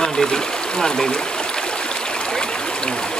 Come on, baby. Come on, baby.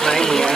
Nine here.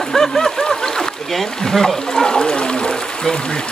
Mm. Again. Go breathe.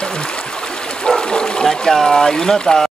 Like uh, you know the